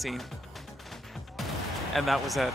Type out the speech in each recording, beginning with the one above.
cutscene. And that was it.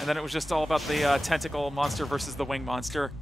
And then it was just all about the uh, tentacle monster versus the wing monster.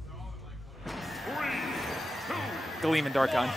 Galeem and Dharkon.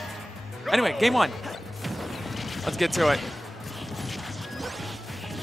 Anyway, game one. Let's get to it.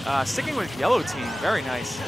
Uh, sticking with yellow team, very nice.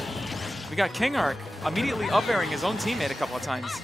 We got King Arc immediately up airing his own teammate a couple of times.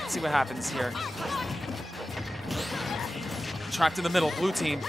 Let's see what happens here. Trapped in the middle, blue team.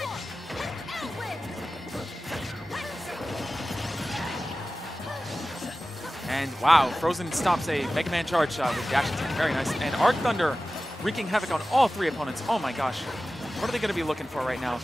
And wow, Frozen stops a Mega Man charge shot with dash attack. Very nice. And Arc Thunder wreaking havoc on all three opponents. Oh my gosh. What are they going to be looking for right now?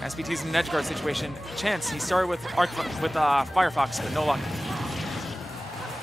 SPT's in an edge guard situation. Chance, he started with Arc with uh, Firefox, but no luck.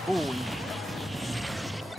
Ooh.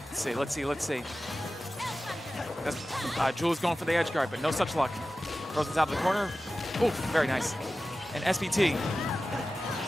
Let's see, let's see, let's see. That's, uh, going for the edge guard, but no such luck. Frozen's out of the corner. Ooh, very nice. And SPT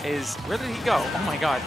is, where did he go? Oh my god.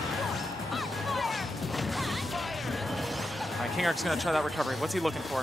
All right, King Arc's gonna try that recovery. What's he looking for?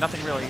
Nothing really.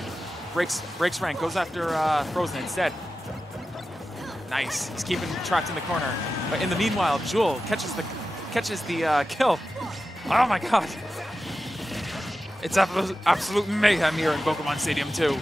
Breaks, breaks rank, goes after uh, Frozen instead. Nice. He's keeping trapped in the corner. But in the meanwhile, Jewel catches the catches the uh, kill. Oh my god. It's absolute mayhem here in Pokemon Stadium 2.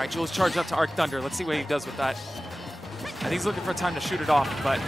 All right, Jules charged up to Arc Thunder. Let's see what he does with that. I think he's looking for a time to shoot it off, but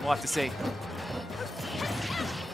we'll have to see.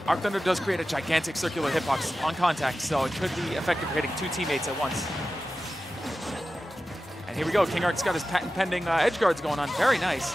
Arc Thunder does create a gigantic circular hitbox on contact, so it could be effective for hitting two teammates at once. And here we go. King Arc's got his patent pending uh, edge guards going on. Very nice.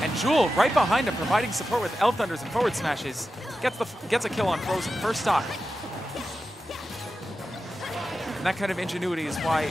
And Jewel right behind him, providing support with Elthunders and forward smashes. Gets the gets a kill on Frozen. First stock. And that kind of ingenuity is why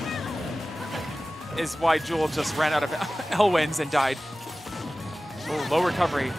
is why Jewel just ran out of Elwinds and died. Oh, low recovery.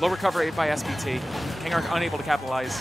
Low recovery by SPT. King Arc unable to capitalize.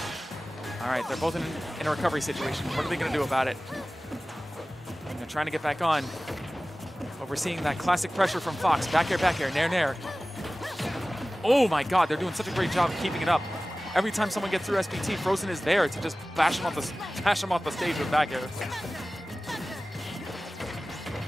All right, they're both in, in a recovery situation. What are they going to do about it? They're trying to get back on. But we're seeing that classic pressure from Fox. Back air, back air, nair, nair. Oh my god, they're doing such a great job of keeping it up. Every time someone gets through SPT, Frozen is there to just bash him off the, bash off the stage with back air.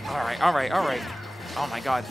All right, all right, all right. Oh my god.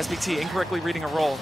SPT incorrectly reading a roll.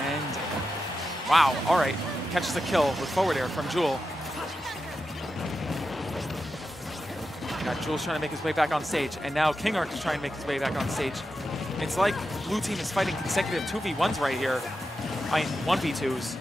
And wow, all right. Catches a kill with forward air from Jewel. Jules trying to make his way back on stage, and now King Arc is trying to make his way back on stage. It's like blue team is fighting consecutive 2v1s right here. I mean, 1v2s.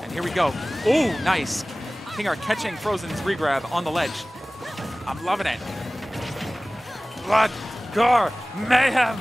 And here we go. Oh, nice. King Arc catching Frozen's regrab on the ledge. I'm loving it. Blood, gore, mayhem.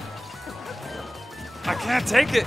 I can't take it.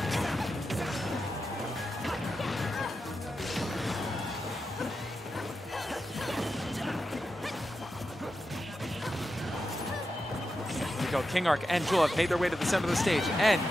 Here we go. King Arc and Jewel have made their way to the center of the stage, and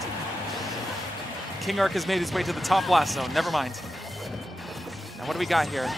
King Arc has made his way to the top blast zone. Never mind. Now, what do we got here?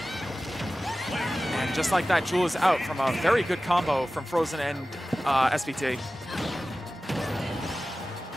And just like that, Jewel is out from a very good combo from Frozen and uh, SPT.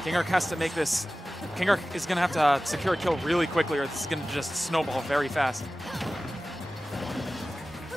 King Arc has to make this. King Arc is going to have to uh, secure a kill really quickly, or this is going to just snowball very fast.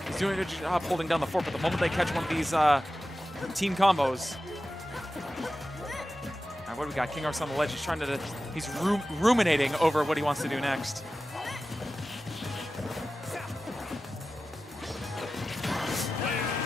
He's doing a good job holding down the fort, but the moment they catch one of these uh, team combos. What do we got? King Arc's on the ledge. He's trying to. He's ru ruminating over what he wants to do next.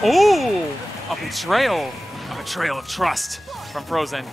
Oh, a betrayal, a betrayal of trust from Frozen.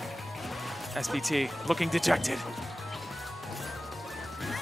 SPT looking dejected.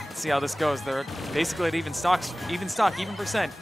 Let's see how this goes. They're basically at even stocks, even stock, even percent.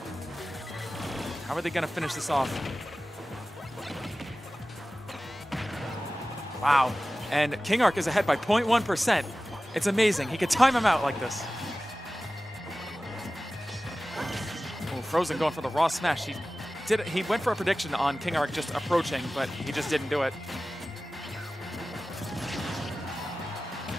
How are they to finish this off? Wow. And King Arc is ahead by 0.1%. It's amazing. He could time him out like this. Oh, Frozen going for the raw smash. He did. He went for a prediction on King Arc just approaching, but he just didn't do it.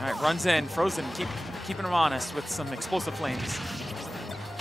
All right, runs in. Frozen keep keeping him honest with some explosive flames.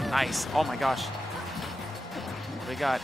Nice. Oh my gosh. They got.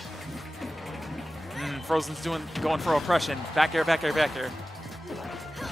Mm, Frozen's doing going for oppression. Back air, back air, back air.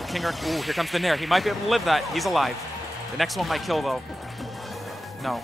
King Arc. Ooh, here comes the Nair. He might be able to live that. He's alive. The next one might kill, though. No.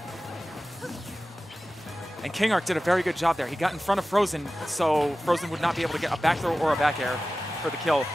And King Arc did a very good job there. He got in front of Frozen, so Frozen would not be able to get a back throw or a back air for the kill.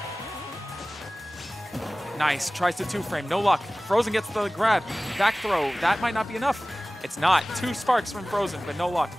Nice. Tries to two-frame. No luck. Frozen gets the grab. Back throw. That might not be enough. It's not. Two sparks from Frozen, but no luck.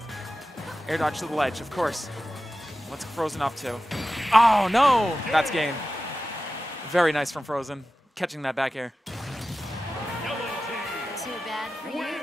Air dodge to the ledge, of course. What's Frozen up to? Oh, no! That's game. Very nice from Frozen, catching that back air. Too bad for you.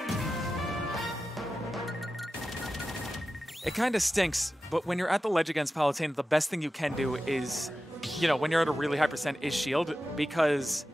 It kind of stinks, but when you're at the ledge against Palutena, the best thing you can do is, you know, when you're at a really high percent, is shield, because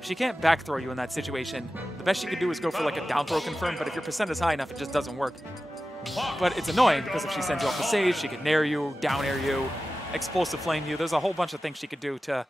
she can't back throw you in that situation. The best she could do is go for like a down throw confirm, but if your percent is high enough, it just doesn't work. But it's annoying because if she sends you off the stage, she could nair you, down air you, explosive flame you. There's a whole bunch of things she could do to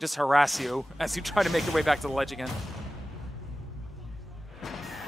just harass you as you try to make your way back to the ledge again.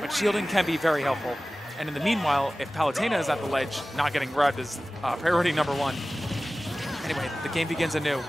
But shielding can be very helpful. And in the meanwhile, if Palutena is at the ledge, not getting grabbed is uh, priority number one. Anyway, the game begins anew.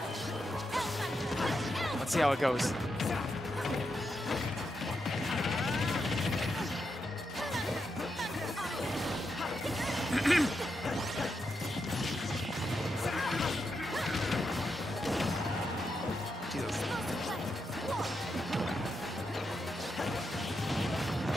Let's see how it goes.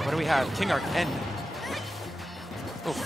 What do we have? King Arc N. Oof.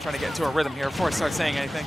Trying to get into a rhythm here before I start saying anything.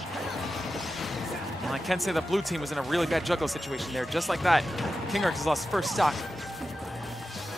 Well, I can say the blue team was in a really bad juggle situation there. Just like that, King has lost first stock.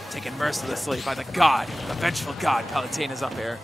Taken mercilessly by the god, the vengeful god, Palutena is up here.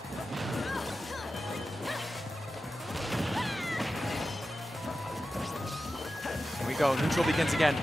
Here we go, neutral begins again.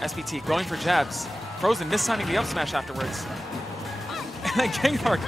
SPT going for jabs. Frozen mistiming the up smash afterwards. And then King Arc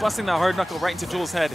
busting that hard knuckle right into Jewel's head.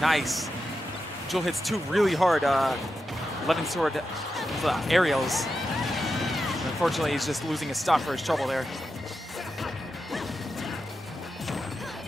Nice. Jewel hits two really hard uh, Levin sword uh, aerials. Unfortunately, he's just losing his stock for his trouble there.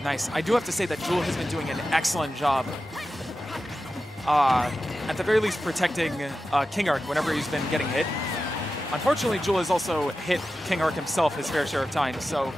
Nice. I do have to say that Jewel has been doing an excellent job. Uh, at the very least, protecting uh, King Arc whenever he's been getting hit. Unfortunately, Jewel has also hit King Arc himself his fair share of times, so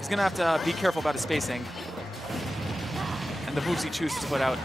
he's going to have to uh, be careful about his spacing and the moves he chooses to put out.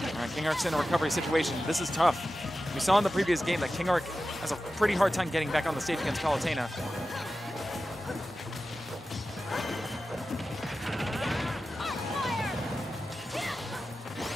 All right, King Arc's in a recovery situation. This is tough. We saw in the previous game that King Arc has a pretty hard time getting back on the stage against Palutena.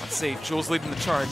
Let's see, Jules leading the charge.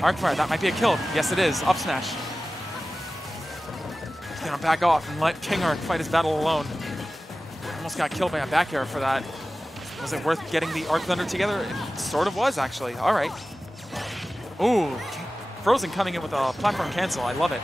Arcfire, that might be a kill. Yes, it is. Up smash. Back off and let King Arc fight his battle alone. Almost got killed by a back air for that. Was it worth getting the Arc Thunder together? It sort of was, actually. All right. Ooh, Frozen coming in with a platform cancel. I love it.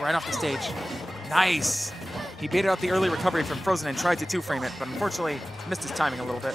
Right off the stage. Nice. He baited out the early recovery from Frozen and tried to two-frame it, but unfortunately missed his timing a little bit.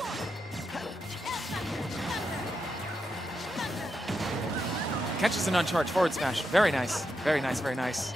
Catches an uncharged forward smash. Very nice. Very nice, very nice.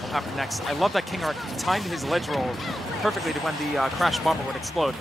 What happened next? I love that King Arc timed his ledge roll perfectly to when the uh, Crash Bomber would explode.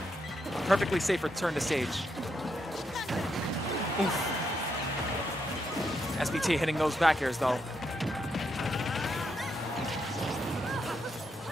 Perfectly safe return to stage. Oof. SPT hitting those back airs, though.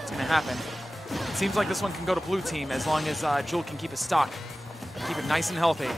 It's going to happen. It seems like this one can go to blue team as long as uh, Jewel can keep his stock. Keep it nice and healthy.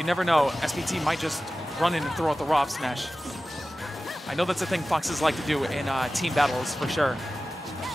You never know. SPT might just run in and throw out the up smash. I know that's a thing Foxes like to do in uh, team battles, for sure.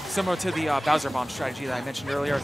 Similar to the uh, Bowser Bomb strategy that I mentioned earlier.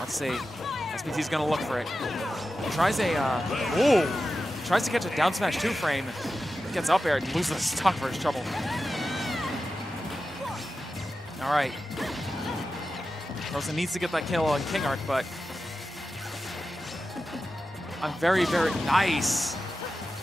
Let's see. SPT's gonna look for it. Tries a, uh, ooh! Tries to catch a down smash two frame. Gets up air and loses stock for his trouble. All right. Rosa needs to get that kill on King Arc, but I'm very, very nice.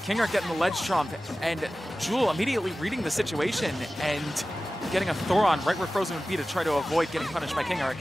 King Arc getting the ledge trump, and Jewel immediately reading the situation and getting a Thoron right where Frozen would be to try to avoid getting punished by King Arc.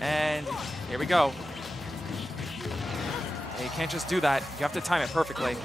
And here we go. Yeah, you can't just do that. You have to time it perfectly.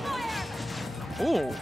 Ooh.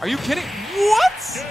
Are you kidding? What?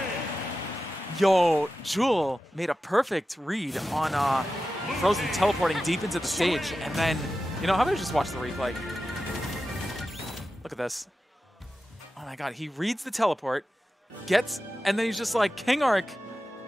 Yo, Jewel made a perfect read on uh, Frozen teleporting deep into the stage, and then, you know, how about I just watch the replay? Look at this. Oh my god, he reads the teleport, gets, and then he's just like, King Arc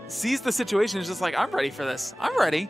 sees the situation, is just like, I'm ready for this. I'm ready.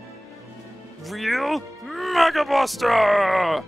Real Mega Buster!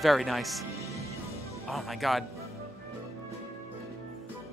Very nice. Oh my god.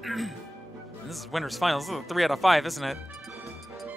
this is winner's finals. This is a three out of five, isn't it?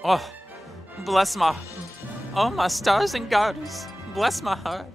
Oh, bless my, oh my stars and garters. Bless my heart.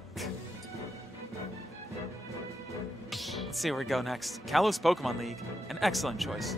Let's see where we go next. Kalos Pokemon League, an excellent choice.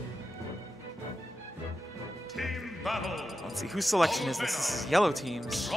Team battle. Let's see, whose selection is this? This is yellow teams.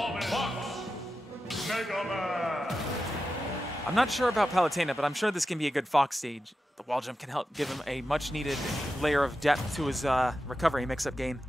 I'm not sure about Palutena, but I'm sure this can be a good Fox stage. The wall jump can help give him a much needed layer of depth to his uh, recovery mix-up game.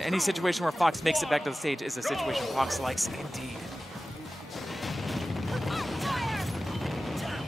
And any situation where Fox makes it back to the stage is a situation Fox likes indeed.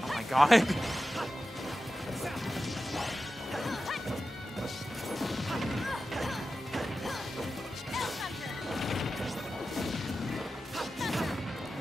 Oh my god.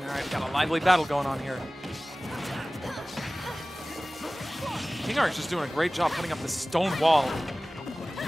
Alright, got a lively battle going on here. King Arc's just doing a great job putting up the stone wall.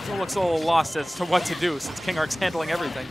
Still looks a little lost as to what to do since King Arc's handling everything.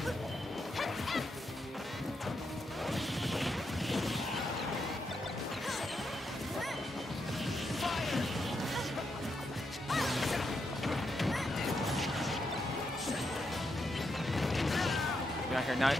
Yeah, here now.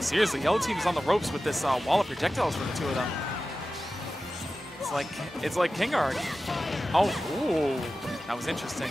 Seriously, yellow team is on the ropes with this uh, wall of projectiles for the two of them. It's like it's like King Arc. Oh, ooh, that was interesting.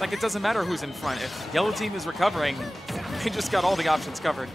It's like it doesn't matter who's in front. If yellow team is recovering, they just got all the options covered.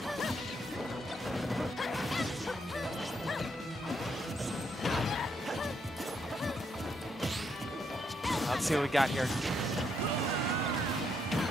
Let's see what we got here.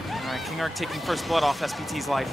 All right, King Arc taking first blood off SPT's life.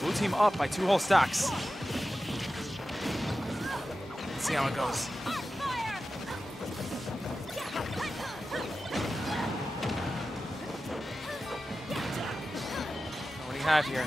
Blue team up by two whole stacks. Let's see how it goes. Have here?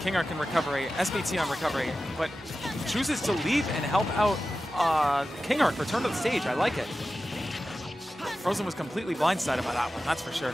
King Arc in recovery, SPT on recovery, but chooses to leave and help out uh, King Arc return to the stage. I like it. Frozen was completely blindsided by that one, that's for sure.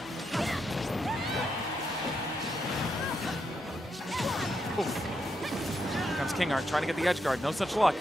Oof. Here comes King Arc trying to get the edge guard. No such luck.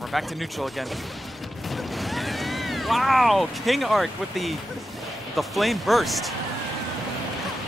We're back to neutral again. Wow, King Arc with the the flame burst.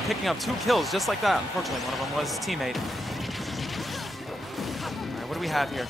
Picking up two kills just like that. Unfortunately, one of them was his teammate. All right, what do we have here?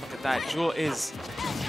Look at that. Jewel is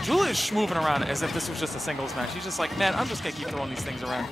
Jewel is schmoving around as if this was just a singles match. He's just like, man, I'm just gonna keep throwing these things around.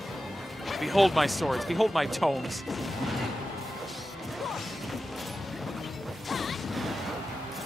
Behold my swords. Behold my tomes.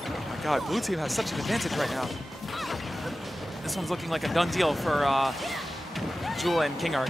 Oh my god, blue team has such an advantage right now. This one's looking like a done deal for uh, Jewel and King Arc.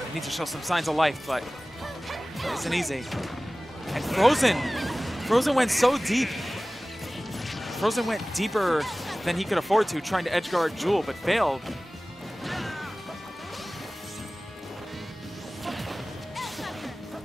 They need to show some signs of life, but it isn't easy. And Frozen! Frozen went so deep. Frozen went deeper than he could afford to, trying to edgeguard Jewel, but failed.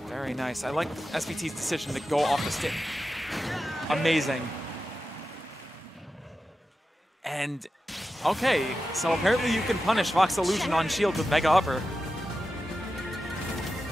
Very nice. I like SPT's decision to go off the stick. Amazing. And, okay, so apparently you can punish Fox Illusion on shield with Mega Upper.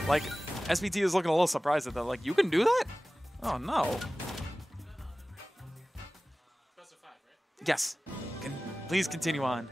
Like, SPT is looking a little surprised at that. Like, you can do that? Oh, no. Yes. Can, please continue on.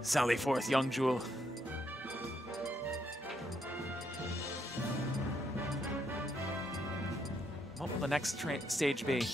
Sally forth, young Jewel. What will the next stage be?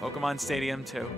Pokemon Stadium 2.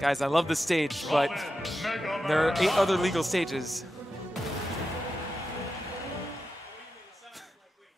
Guys, I love this stage, but there are eight other legal stages.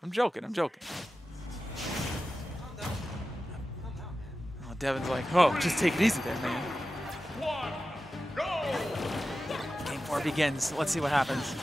I'm joking, I'm joking. Oh, Devin's like, oh, just take it easy there, man. Game four begins. Let's see what happens.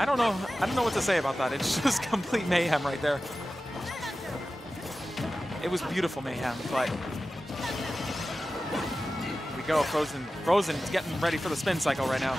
I don't know. I don't know what to say about that. It's just complete mayhem right there. It was beautiful mayhem, but we go. Frozen. Frozen's getting ready for the spin cycle right now.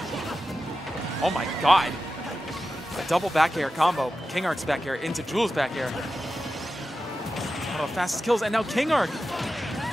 Oh my God! A double back air combo. King Arc's back air into Jules back air. One of the fastest kills, and now King Arc.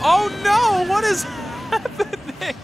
Oh no! What is happening?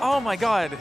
Oh my God!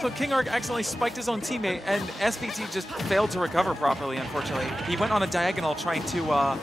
So King Arc accidentally spiked his own teammate, and SPT just failed to recover properly. Unfortunately, he went on a diagonal trying to uh,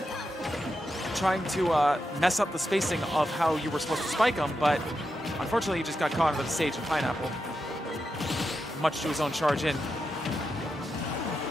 trying to uh, mess up the spacing of how you were supposed to spike him, but unfortunately, he just got caught the stage in Pineapple, much to his own charge in.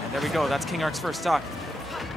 And there we go. That's King Arc's first stock.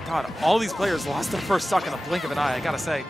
God, all these players lost their first stock in the blink of an eye. I gotta say.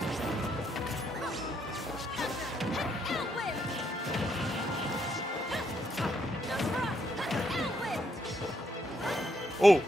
Oh.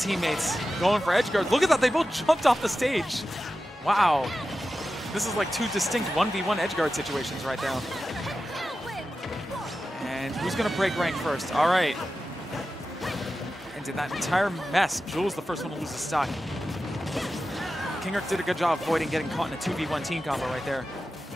Teammates going for edge guards. Look at that, they both jumped off the stage. Wow. This is like two distinct 1v1 edge guard situations right now. And who's gonna break rank first? All right. And in that entire mess, Jules the first one to lose his stock. King Arc did a good job avoiding getting caught in a 2v1 team combo right there.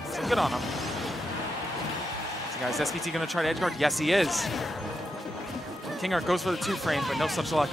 So good on him. So guys, SPT gonna try to edge guard? Yes, he is. King Arc goes for the two frame, but no such luck.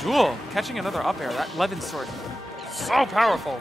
Jewel catching another up air. That Levin sword, so powerful.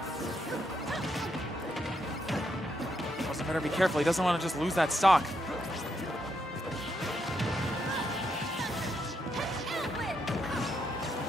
Also better be careful. He doesn't want to just lose that stock.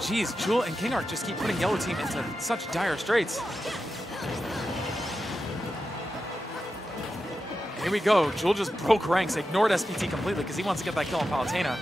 Jeez, Jewel and King Arc just keep putting Yellow Team into such dire straits. Here we go. Jewel just broke ranks, ignored SPT completely because he wants to get that kill on Palutena.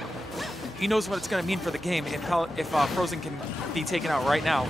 He knows what it's going to mean for the game if, if uh, Frozen can be taken out right now.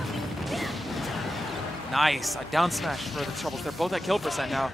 Nice. A down smash for the Troubles. They're both at kill percent now.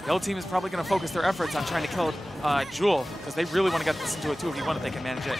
The Yellow team is probably going to focus their efforts on trying to kill uh, Jewel because they really want to get this into a 2v1 if they can manage it.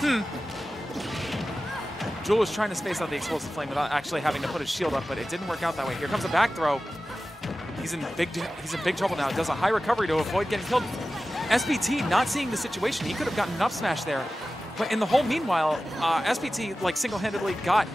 Hmm. Jewel was trying to space out the explosive flame without actually having to put his shield up, but it didn't work out that way. Here comes a back throw. He's in big he's in big trouble now. Does a high recovery to avoid getting killed. SPT not seeing the situation. He could have gotten an up smash there. But in the whole meanwhile, uh, SPT like single-handedly got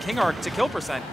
King Arc to kill percent.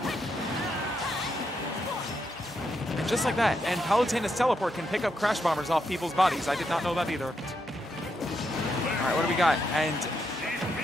And just like that, and Palutena's teleport can pick up crash bombers off people's bodies. I did not know that either. All right, what do we got? And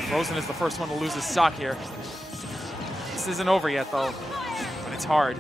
Frozen is the first one to lose his stock here. This isn't over yet, though, but it's hard.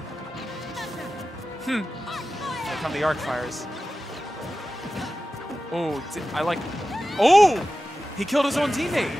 Hmm. Here come the arc fires. Oh, I like. Oh! He killed his own teammate.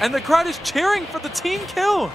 And the crowd is cheering for the team kill.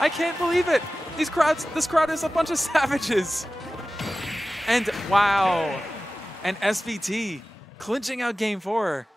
I can't believe it. These crowds, this crowd is a bunch of savages. And wow. And SPT clinching out game four.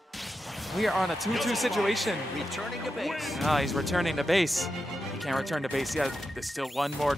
We are on a 2-2 situation. Returning to base. Ah, he's returning to base. He can't return to base yet. There's still one more.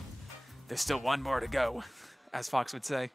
There's still one more to go, as Fox would say.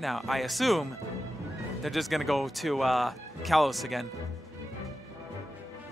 Now, I assume they're just going to go to uh, Kalos again.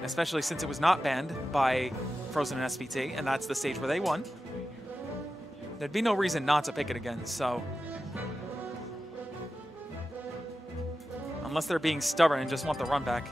Especially since it was not banned by Frozen and SPT, and that's the stage where they won. There'd be no reason not to pick it again, so... Unless they're being stubborn and just want the run back.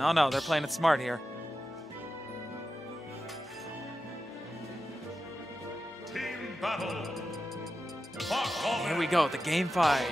No, no, they're playing it smart here. Team battle. Here we go, the game five.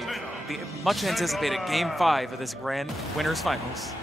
The much anticipated game five of this grand winners finals.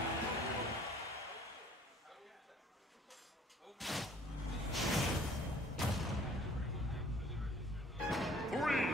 Three,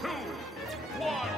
two, one!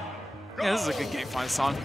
Yeah, this is a good game five song.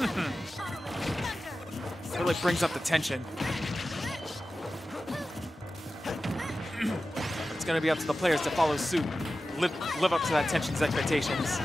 Really brings up the tension. it's going to be up to the players to follow suit, live, live up to that tension's expectations.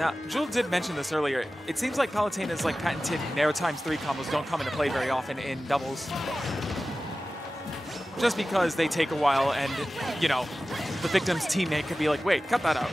Now, Jewel did mention this earlier. It seems like Palutena's like patented narrow times three combos don't come into play very often in doubles. Just because they take a while and, you know, the victim's teammate could be like, wait, cut that out.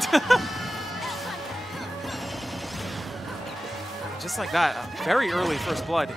Just like that, a very early first blood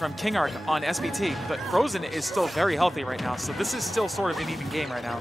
from King Arc on SPT, but Frozen is still very healthy right now, so this is still sort of an even game right now.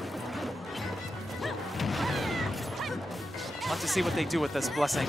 Want to see what they do with this blessing.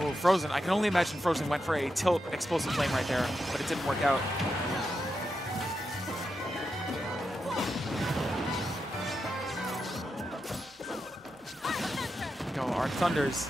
Oh, Frozen. I can only imagine Frozen went for a tilt explosive flame right there, but it didn't work out. Thunders.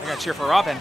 I gotta cheer for Robin.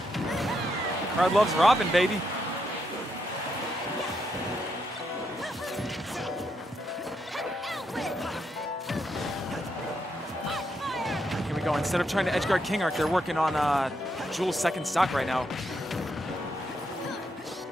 Crowd loves Robin, baby. Here we go. Instead of trying to edgeguard King Arc, they're working on uh, Jewel's second stock right now.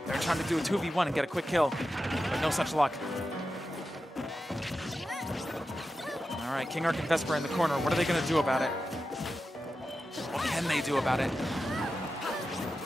They're trying to do a 2v1 and get a quick kill, but no such luck. All right, King Arc and Vesper in the corner. What are they going to do about it? Can they do about it?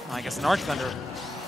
I guess an Arc Thunder.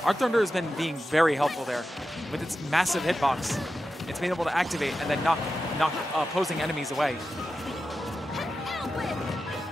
Arc Thunder has been being very helpful there. With its massive hitbox, it's been able to activate and then knock, knock opposing enemies away.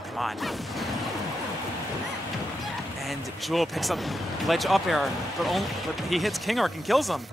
Come on. And Jewel picks up ledge up air, but, only, but he hits King Arc and kills him.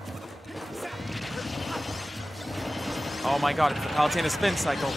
Oh my god, it's the Palutena spin cycle.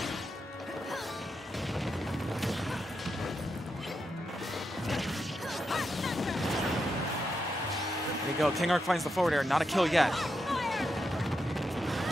Go. King Arc finds the forward air. Not a kill yet.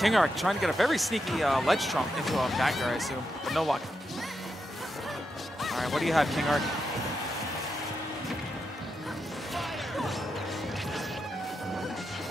King Arc trying to get a very sneaky uh, ledge trump into a back air, I assume, but no luck. All right, what do you have, King Arc?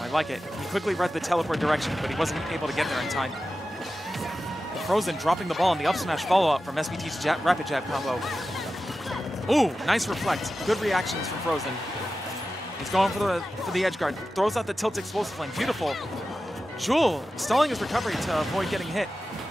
I like it. He quickly read the teleport direction, but he wasn't able to get there in time. Frozen dropping the ball in the up smash follow-up from SPT's rapid jab combo. Ooh, nice reflect. Good reactions from Frozen. He's going for the for the edge guard. Throws out the tilt explosive flame. Beautiful. Jewel stalling his recovery to avoid getting hit.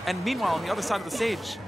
And meanwhile, on the other side of the stage,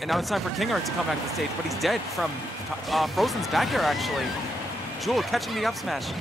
and now it's time for King Arc to come back to the stage, but he's dead from uh, Frozen's back air, actually. Jewel catching the up smash.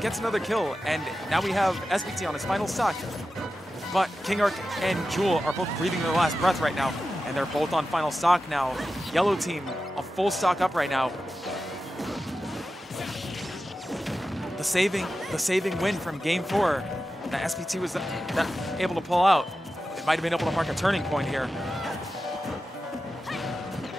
Gets another kill, and now we have SPT on his final stock. But King Arc and Jewel are both breathing their last breath right now, and they're both on final stock now. Yellow team, a full stock up right now. The saving, the saving win from Game Four that SPT was that able to pull out. It might have been able to mark a turning point here.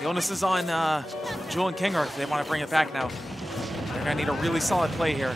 The onus is on uh, Jewel and King Arc. They want to bring it back now. They're gonna need a really solid play here.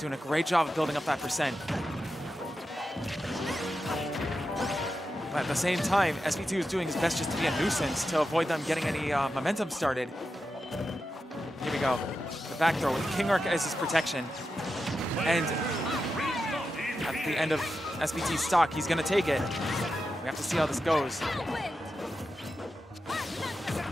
Doing a great job of building up that percent. But at the same time, SPT is doing his best just to be a nuisance to avoid them getting any uh, momentum started. Go. The back throw with King Arc as his protection. And at the end of SPT's stock, he's gonna take it. We have to see how this goes.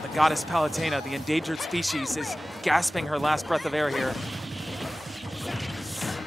The goddess Palutena, the endangered species, is gasping her last breath of air here.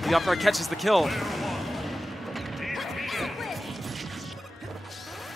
The up catches the kill.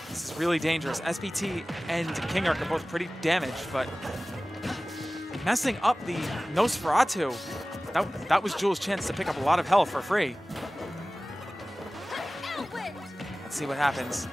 This is really dangerous. SPT and King Arc are both pretty damaged, but messing up the Nosferatu. That, that was Jules' chance to pick up a lot of health for free. Let's see what happens.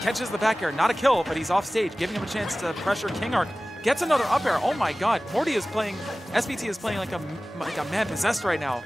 Catches the back air, not a kill, but he's off stage, giving him a chance to pressure King Arc. Gets another up air. Oh my god. Morty is playing, SPT is playing like a, like a man possessed right now.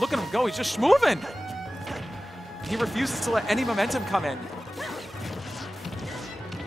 Look at him go, he's just moving. He refuses to let any momentum come in.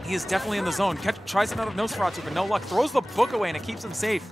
He is definitely in the zone. Catch, tries another Nosferatu, but no luck. Throws the book away and it keeps him safe.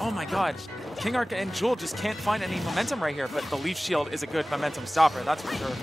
Oh my god. King Arc and Jewel just can't find any momentum right here, but the Leaf Shield is a good momentum stopper, that's for sure.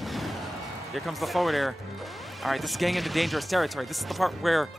Here comes the forward air. All right, this is getting into dangerous territory. This is the part where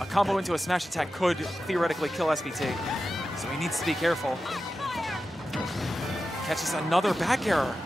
a combo into a smash attack could theoretically kill SPT. So he needs to be careful. Catches another back error.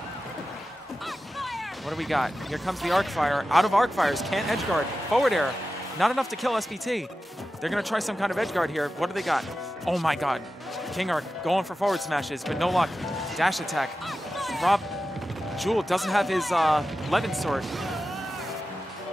What do we got? Here comes the arc fire. Out of arc fires, can't edge guard. Forward air. Not enough to kill SPT. They're gonna try some kind of edge guard here. What do they got? Oh my god. King Arc going for forward smashes, but no luck. Dash attack. Rob Jewel doesn't have his uh, Levin sword.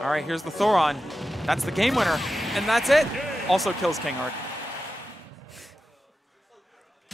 All right, here's the Thoron. That's the game winner, and that's it. Also kills King Arc.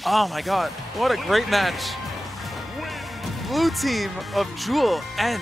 Oh my god, what a great match. Blue team of Jewel and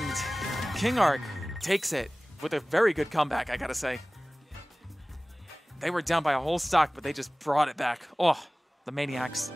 King Arc takes it with a very good comeback, I gotta say. They were down by a whole stock, but they just brought it back. Oh, the Maniacs.